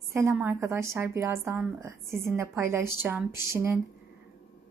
Selam arkadaşlar. Birazdan e, sizinle paylaşacağım pişinin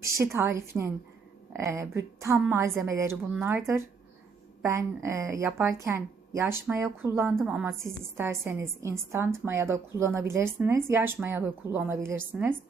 pişi tarifinin e, tam malzemeleri bunlardır. Ben e, yaparken yaş maya kullandım ama siz isterseniz instant maya da kullanabilirsiniz. Yaş maya da kullanabilirsiniz.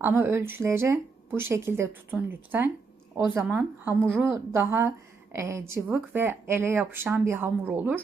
Ama ölçüleri bu şekilde tutun lütfen. O zaman hamuru daha e, cıvık ve ele yapışan bir hamur olur.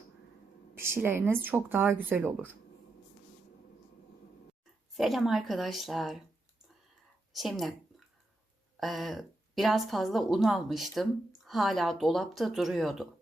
Pişileriniz çok daha güzel olur. Selam arkadaşlar. Şimdi e, biraz fazla un almıştım. Hala dolapta duruyordu.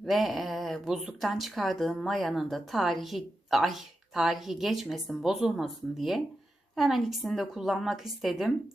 Ve e, buzluktan çıkardığım mayanın da tarihi ay tarihi geçmesin, bozulmasın diye hemen ikisini de kullanmak istedim.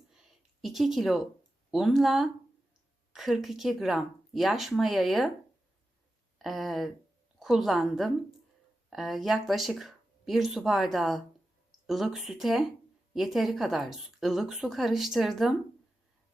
2 kilo unla 42 gram yaş mayayı e, kullandım. E, yaklaşık 1 su bardağı ılık süte yeteri kadar ılık su karıştırdım.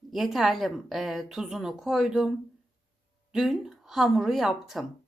Yeterli e, tuzunu koydum. Dün hamuru yaptım.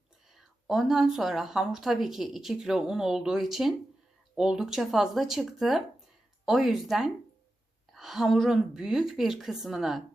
Ondan sonra hamur tabii ki 2 kilo un olduğu için oldukça fazla çıktı. O yüzden hamurun büyük bir kısmını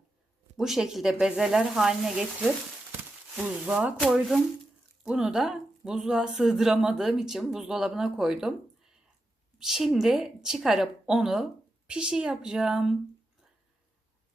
bu şekilde bezeler haline getirip buzluğa koydum. Bunu da buzluğa sığdıramadığım için buzdolabına koydum. Şimdi çıkarıp onu pişi yapacağım.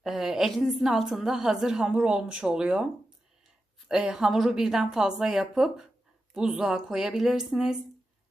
E, elinizin altında hazır hamur olmuş oluyor. E, hamuru birden fazla yapıp buzluğa koyabilirsiniz.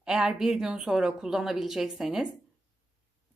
Eğer bir gün sonra kullanabilecekseniz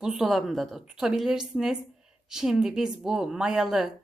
buzdolabında da tutabilirsiniz. Şimdi biz bu mayalı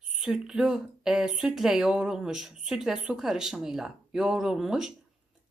sütlü e, sütle yoğrulmuş süt ve su karışımıyla yoğrulmuş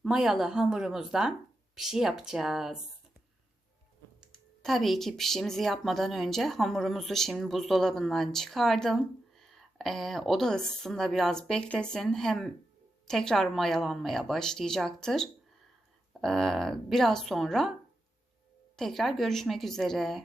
mayalı hamurumuzdan pişi yapacağız. Tabii ki pişimizi yapmadan önce hamurumuzu şimdi buzdolabından çıkardım. Ee, oda ısısında biraz beklesin. Hem tekrar mayalanmaya başlayacaktır. Ee, biraz sonra tekrar görüşmek üzere.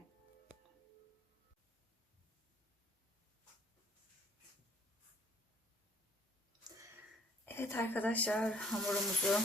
Evet arkadaşlar hamurumuzu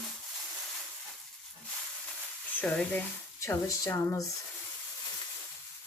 şöyle çalışacağımız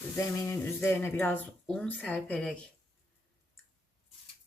zeminin üzerine biraz un serperek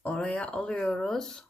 oraya alıyoruz.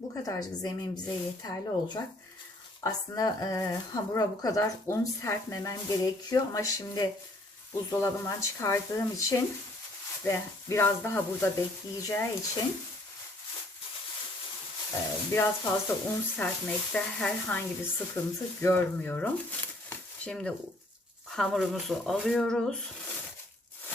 Bu kadarcık zemin bize yeterli olacak. Aslında e, hamura bu kadar un serpmemem gerekiyor ama şimdi buzdolabından çıkardığım için ve biraz daha burada bekleyeceği için e, biraz fazla un serpmekte herhangi bir sıkıntı görmüyorum. Şimdi hamurumuzu alıyoruz.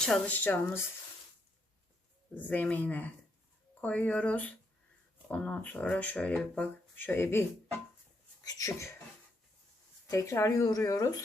Çalışacağımız zemine koyuyoruz. Ondan sonra şöyle bir bak şöyle bir küçük tekrar yoğuruyoruz.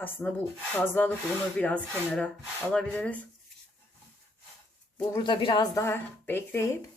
Aslında bu fazlalık unu biraz kenara alabiliriz. Bu burada biraz daha bekleyip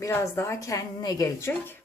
biraz daha kendine gelecek.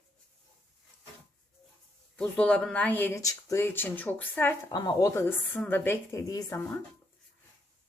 Buzdolabından yeni çıktığı için çok sert ama o da ısısında beklediği zaman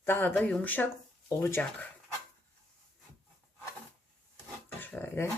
daha da yumuşak olacak. Şöyle.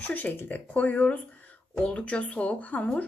Şu şekilde koyuyoruz. Oldukça soğuk hamur.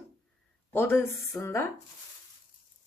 Oda ısısında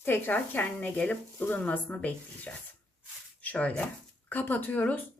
tekrar kendine gelip ılınmasını bekleyeceğiz. Şöyle kapatıyoruz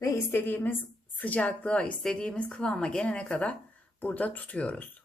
ve istediğimiz sıcaklığa, istediğimiz kıvama gelene kadar burada tutuyoruz.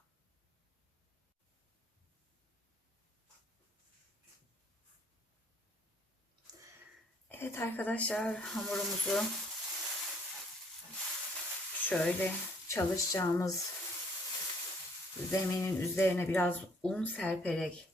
Evet arkadaşlar hamurumuzu şöyle çalışacağımız zeminin üzerine biraz un serperek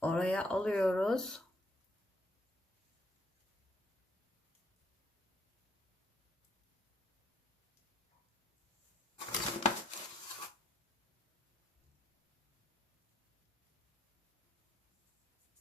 oraya alıyoruz.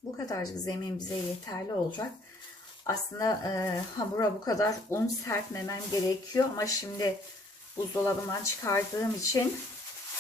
Bu kadarcık zemin bize yeterli olacak. Aslında e, hamura bu kadar un serpmemem gerekiyor ama şimdi buzdolabından çıkardığım için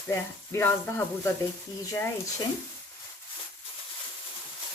ve biraz daha burada bekleyeceği için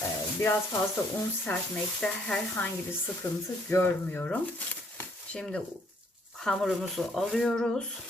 e, biraz fazla un serpmekte herhangi bir sıkıntı görmüyorum. Şimdi hamurumuzu alıyoruz.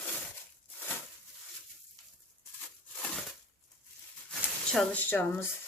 Çalışacağımız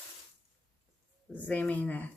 zemine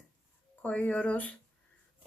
koyuyoruz.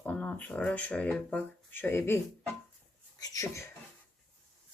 Ondan sonra şöyle bir bak şöyle bir küçük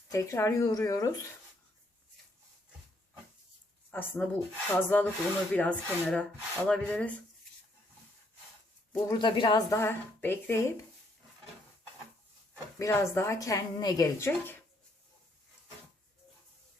tekrar yoğuruyoruz. Aslında bu fazlalık unu biraz kenara alabiliriz. Bu burada biraz daha bekleyip biraz daha kendine gelecek.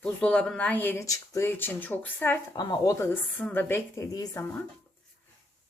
Buzdolabından yeni çıktığı için çok sert ama o da ısısında beklediği zaman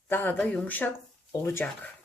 daha da yumuşak olacak.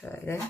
Şöyle.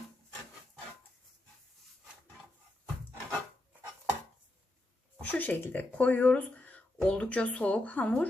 Şu şekilde koyuyoruz. Oldukça soğuk hamur.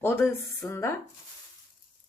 Oda ısısında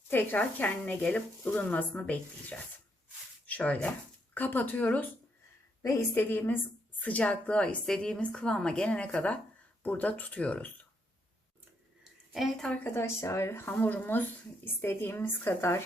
tekrar kendine gelip ılınmasını bekleyeceğiz. Şöyle kapatıyoruz ve istediğimiz sıcaklığa, istediğimiz kıvama gelene kadar burada tutuyoruz. Evet arkadaşlar hamurumuz istediğimiz kadar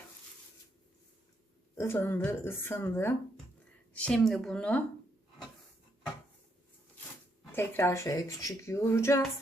ılındı, ısındı. Şimdi bunu tekrar şöyle küçük yoğuracağız.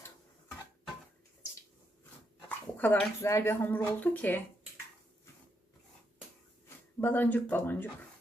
O kadar güzel bir hamur oldu ki baloncuk baloncuk.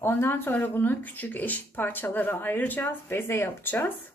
Ondan sonra bunu küçük eşit parçalara ayıracağız. Beze yapacağız.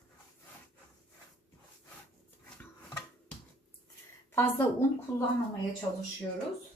Fazla un kullanmamaya çalışıyoruz.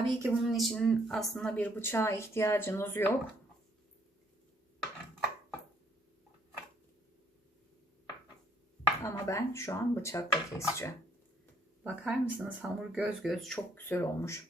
Tabii ki bunun için aslında bir bıçağa ihtiyacınız yok. Ama ben şu an bıçakla keseceğim. Bakar mısınız hamur göz göz çok güzel olmuş.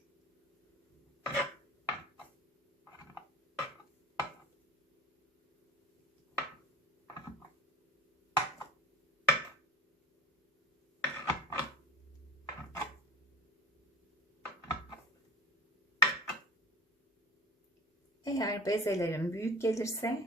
Bezelerim büyük gelirse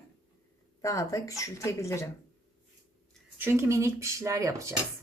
daha da küçültebilirim. Çünkü minik bir şeyler yapacağız.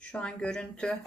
Şu an görüntü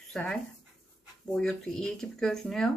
güzel. Boyutu iyi gibi görünüyor.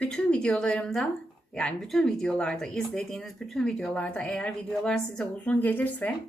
Bütün videolarımda yani bütün videolarda izlediğiniz bütün videolarda eğer videolar size uzun gelirse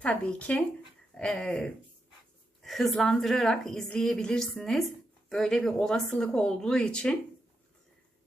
tabii ki e, hızlandırarak izleyebilirsiniz. Böyle bir olasılık olduğu için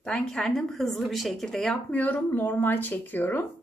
ben kendim hızlı bir şekilde yapmıyorum. Normal çekiyorum.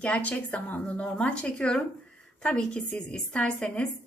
Gerçek zamanlı normal çekiyorum. Tabii ki siz isterseniz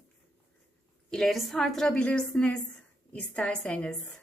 ileri sardırabilirsiniz. İsterseniz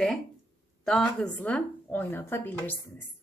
de daha hızlı oynatabilirsiniz.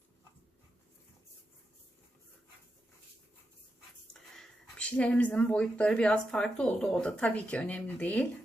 Pişilerimizin boyutları biraz farklı oldu. O da tabii ki önemli değil.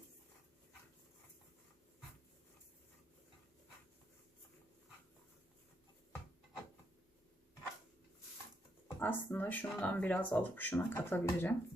Aslında şundan biraz alıp şuna katabilirim.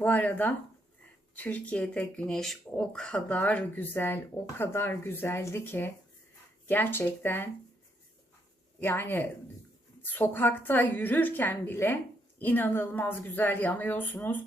Bu arada Türkiye'de güneş o kadar güzel, o kadar güzeldi ki gerçekten yani sokakta yürürken bile inanılmaz güzel yanıyorsunuz.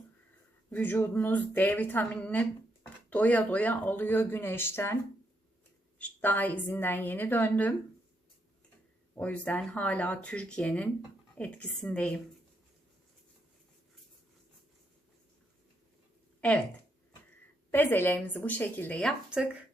Vücudunuz D vitaminini doya doya alıyor güneşten. Daha izinden yeni döndüm. O yüzden hala Türkiye'nin etkisindeyim. Evet. Bezelerimizi bu şekilde yaptık.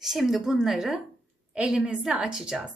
Şimdi bunları elimizle açacağız.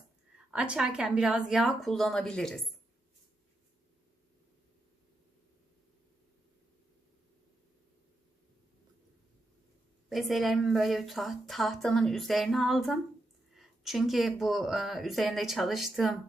Açarken biraz yağ kullanabiliriz. Bezelerimi böyle bir tahtamın üzerine aldım. Çünkü bu e, üzerinde çalıştığım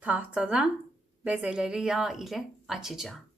tahtadan bezeleri yağ ile açacağım.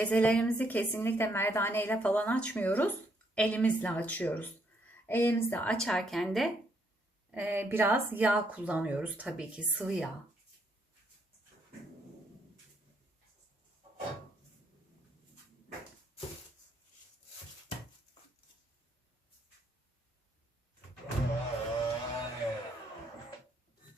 Bezelerimizi kesinlikle merdane ile falan açmıyoruz. Elimizle açıyoruz. Elimizle açarken de e, biraz yağ kullanıyoruz tabii ki sıvı yağ.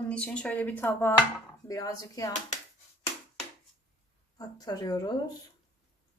Bunun için şöyle bir tabağa birazcık yağ aktarıyoruz.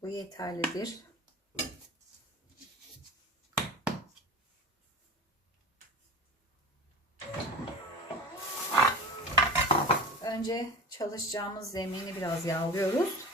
Bu yeterlidir. Önce çalışacağımız zemini biraz yağlıyoruz.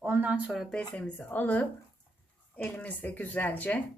Ondan sonra bezemizi alıp elimizle güzelce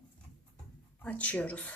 açıyoruz.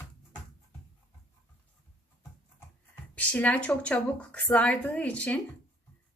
Pişiler çok çabuk kızardığı için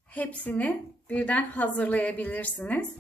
hepsini birden hazırlayabilirsiniz.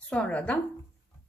Sonra da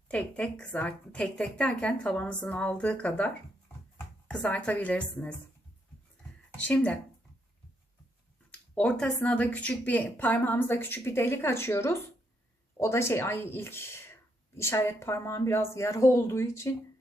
tek tek kızart tek tek derken tavanızın aldığı kadar kızartabilirsiniz. Şimdi ortasına da küçük bir parmağımızda küçük bir delik açıyoruz. O da şey ay ilk işaret parmağım biraz yara olduğu için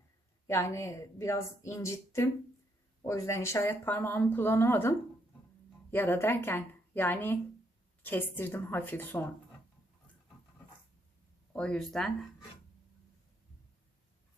yani biraz incittim. O yüzden işaret parmağımı kullanamadım. Yara derken yani kestirdim hafif son. O yüzden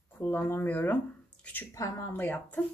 kullanamıyorum. Küçük parmağımla yaptım.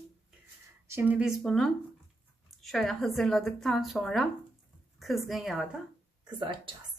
Şimdi biz bunu şöyle hazırladıktan sonra kızgın yağda kızartacağız.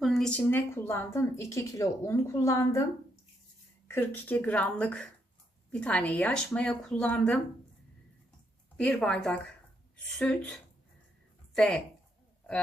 Bunun için ne kullandım? 2 kilo un kullandım. 42 gramlık bir tane yaş maya kullandım. 1 bardak süt ve e,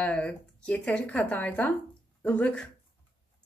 yeteri kadar da ılık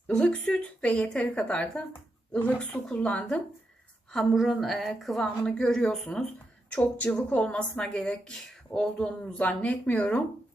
ılık süt ve yeteri kadar da ılık su kullandım. Hamurun e, kıvamını görüyorsunuz. Çok cıvık olmasına gerek olduğunu zannetmiyorum.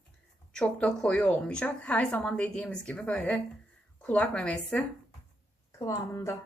Çok da koyu olmayacak. Her zaman dediğimiz gibi böyle kulak memesi kıvamında.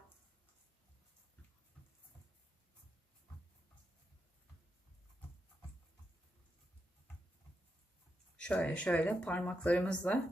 Şöyle şöyle parmaklarımızla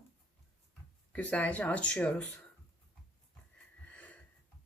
güzelce açıyoruz.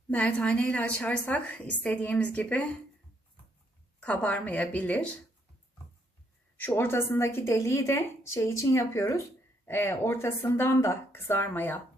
Mertane ile açarsak istediğimiz gibi kabarmayabilir. Şu ortasındaki deliği de şey için yapıyoruz. E, ortasından da kızarmaya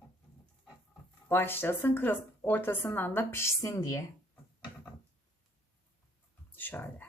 başlasın. Ortasından da pişsin diye. Şöyle.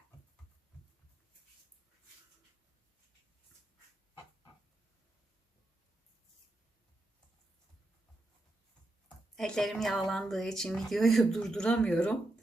Ellerim yağlandığı için videoyu durduramıyorum.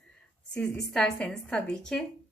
Siz isterseniz tabii ki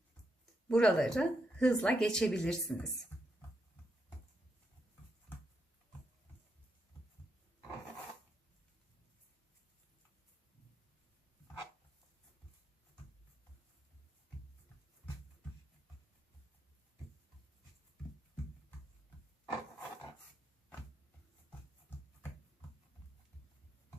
buraları hızla geçebilirsiniz.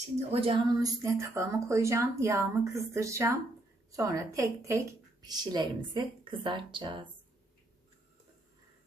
Şimdi ocağımın üstüne tavamı koyacağım. Yağımı kızdıracağım. Sonra tek tek pişilerimizi kızartacağız.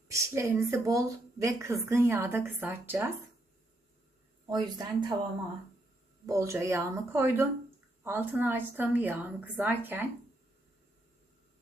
Pişilerimizi bol ve kızgın yağda kızartacağız. O yüzden tavama bolca yağımı koydum. Altını açtım yağım kızarken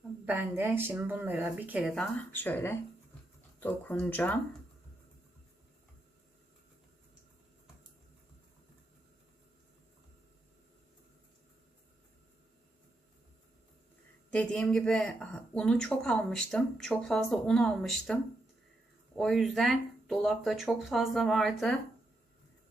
ben de şimdi bunlara bir kere daha şöyle dokunacağım. Dediğim gibi unu çok almıştım. Çok fazla un almıştım. O yüzden dolapta çok fazla vardı.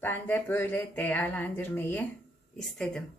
Ben de böyle değerlendirmeyi istedim.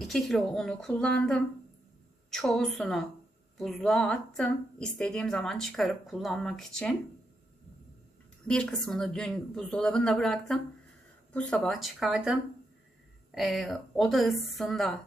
2 kilo unu kullandım. Çoğusunu buzluğa attım. İstediğim zaman çıkarıp kullanmak için. Bir kısmını dün buzdolabında bıraktım. Bu sabah çıkardım. Ee, oda ısısında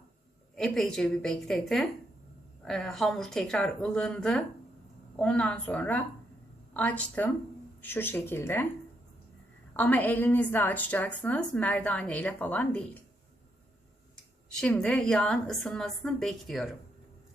epeyce bir bekledi. Ee, hamur tekrar ılındı. Ondan sonra açtım şu şekilde. Ama elinizle açacaksınız. Merdane ile falan değil. Şimdi yağın ısınmasını bekliyorum.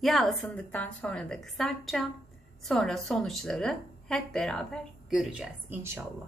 Yağ ısındıktan sonra da kızartacağım. Sonra sonuçları hep beraber göreceğiz inşallah.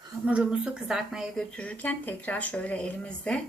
Hamurumuzu kızartmaya götürürken tekrar şöyle elimizle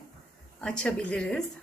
açabiliriz.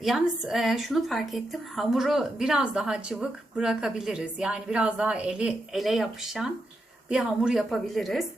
Yalnız e, şunu fark ettim. Hamuru biraz daha cıvık bırakabiliriz. Yani biraz daha eli ele yapışan bir hamur yapabiliriz.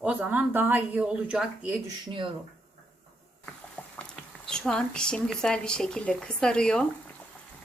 O zaman daha iyi olacak diye düşünüyorum. Şu an pişim güzel bir şekilde kızarıyor.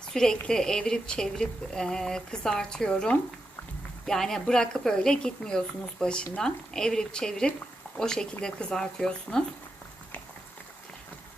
Sürekli evirip çevirip e, kızartıyorum. Yani bırakıp öyle gitmiyorsunuz başından. Evirip çevirip o şekilde kızartıyorsunuz.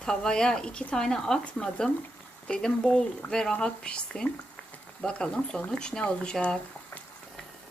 Tavaya iki tane atmadım. Dedim bol ve rahat pişsin. Bakalım sonuç ne olacak.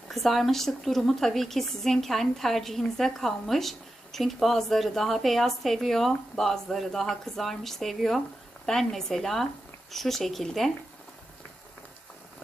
Kızarmışlık durumu tabii ki sizin kendi tercihinize kalmış. Çünkü bazıları daha beyaz seviyor, bazıları daha kızarmış seviyor. Ben mesela şu şekilde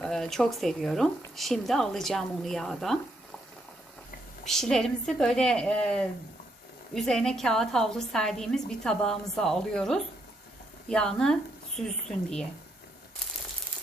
e, çok seviyorum. Şimdi alacağım onu yağdan. Pişilerimizi böyle e, üzerine kağıt havlu serdiğimiz bir tabağımıza alıyoruz. Yağını süzsün diye.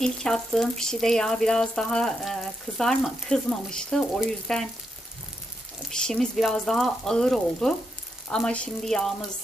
İlk attığım pişide yağ biraz daha e, kızarma, kızmamıştı. O yüzden pişimiz biraz daha ağır oldu. Ama şimdi yağımız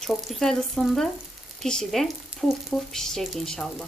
çok güzel ısındı. Pişi de puf puf pişecek inşallah.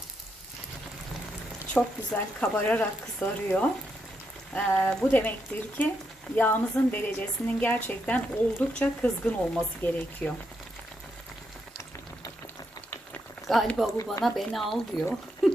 Çok güzel kabararak kızarıyor. Ee, bu demektir ki yağımızın derecesinin gerçekten oldukça kızgın olması gerekiyor. Galiba bu bana beni al diyor.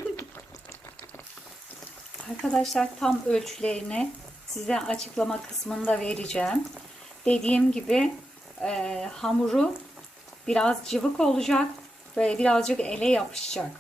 Arkadaşlar tam ölçülerini size açıklama kısmında vereceğim. Dediğim gibi e, hamuru biraz cıvık olacak ve birazcık ele yapışacak.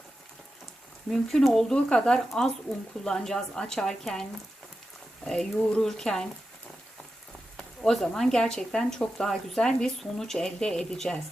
Mümkün olduğu kadar az un kullanacağız açarken, e, yoğururken. O zaman gerçekten çok daha güzel bir sonuç elde edeceğiz.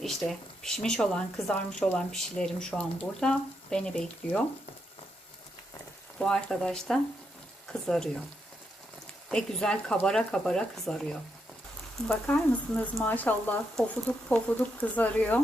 İşte pişmiş olan, kızarmış olan pişilerim şu an burada. Beni bekliyor. Bu arkadaş da kızarıyor. Ve güzel kabara kabara kızarıyor. Bakar mısınız maşallah pofuduk pofuduk kızarıyor.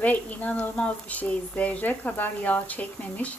Ve inanılmaz bir şey zerre kadar yağ çekmemiş.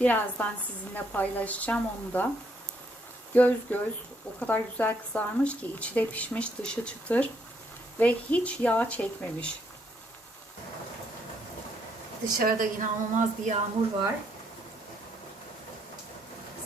Birazdan sizinle paylaşacağım onu da. Göz göz o kadar güzel kızarmış ki içi de pişmiş dışı çıtır. Ve hiç yağ çekmemiş. Dışarıda inanılmaz bir yağmur var.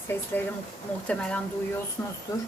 Sesleri muhtemelen duyuyorsunuzdur.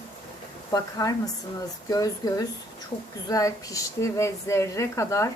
Bakar mısınız? Göz göz çok güzel pişti ve zerre kadar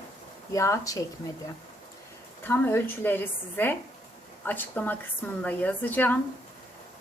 yağ çekmedi. Tam ölçüleri size açıklama kısmında yazacağım.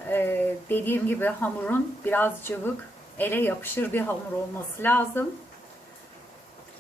Ee, dediğim gibi hamurun biraz cıvık, ele yapışır bir hamur olması lazım.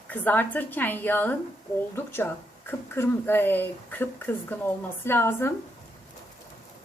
Kızartırken yağın oldukça kıpkırm e, kıpkızgın olması lazım.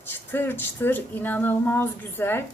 Çıtır çıtır inanılmaz güzel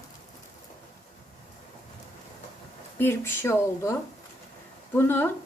bir pişi oldu. Bunu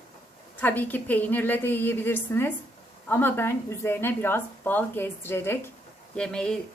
tabii ki peynirle de yiyebilirsiniz. Ama ben üzerine biraz bal gezdirerek yemeyi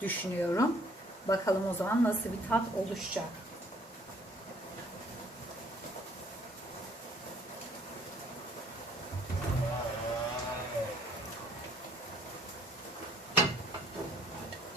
düşünüyorum. Bakalım o zaman nasıl bir tat oluşacak.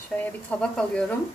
Şöyle bir tabak alıyorum.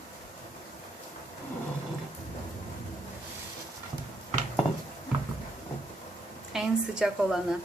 En sıcak olanı.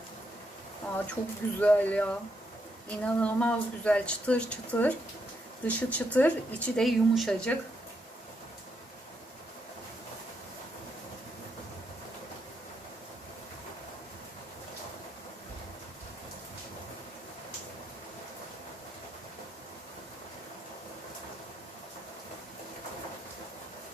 Aa, çok güzel ya. İnanılmaz güzel çıtır çıtır. Dışı çıtır, içi de yumuşacık.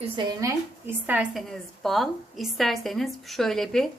Üzerine isterseniz bal, isterseniz şöyle bir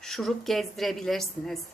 şurup gezdirebilirsiniz.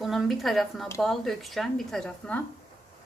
Bunun bir tarafına bal dökeceğim, bir tarafına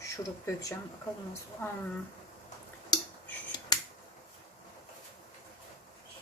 şurup dökeceğim. Bakalım nasıl. Hmm.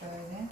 Şöyle.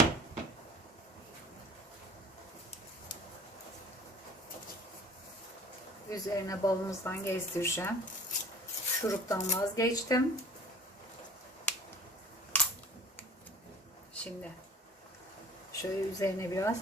Üzerine balımızdan gezdireceğim. Şuruptan vazgeçtim. Şimdi şöyle üzerine biraz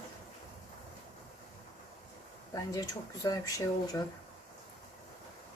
bence çok güzel bir şey olacak.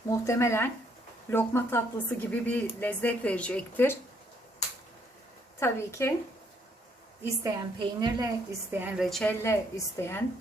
Muhtemelen lokma tatlısı gibi bir lezzet verecektir. Tabii ki isteyen peynirle, isteyen reçelle, isteyen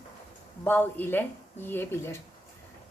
bal ile yiyebilir.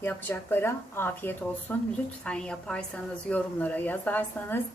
Yapacaklara afiyet olsun. Lütfen yaparsanız, yorumlara yazarsanız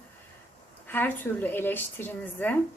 her türlü eleştirinizi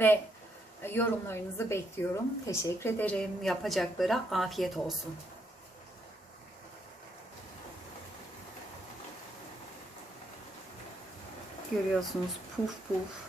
ve yorumlarınızı bekliyorum. Teşekkür ederim. Yapacaklara afiyet olsun. Görüyorsunuz puf puf.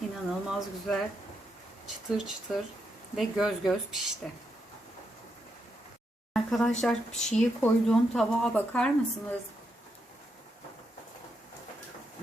İnanılmaz güzel. Çıtır çıtır ve göz göz pişti. Arkadaşlar pişiyi koyduğum tabağa bakar mısınız?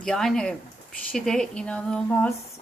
Yani pişide inanılmaz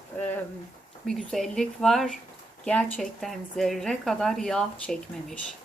bir güzellik var. Gerçekten zerre kadar yağ çekmemiş.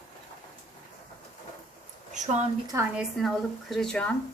Şu an bir tanesini alıp kıracağım.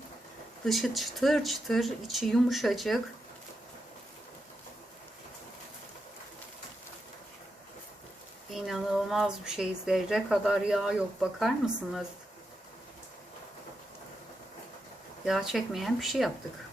Dışı çıtır çıtır, içi yumuşacık. İnanılmaz bir şey. Zerre kadar yağ yok. Bakar mısınız? Yağ çekmeyen bir şey yaptık.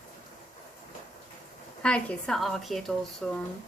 Herkese afiyet olsun.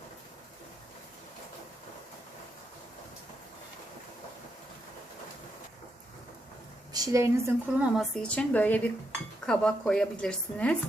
Pişilerinizin kurumaması için böyle bir kaba koyabilirsiniz.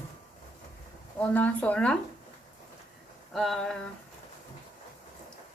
Ondan sonra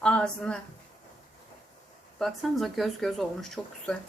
ağzını Baksanıza göz göz olmuş. Çok güzel.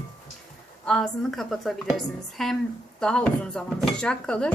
Ağzını kapatabilirsiniz. Hem daha uzun zaman sıcak kalır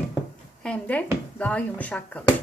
hem de daha yumuşak kalır.